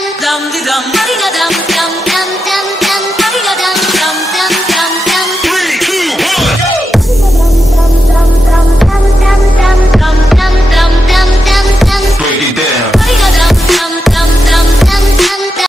dum dum dum dum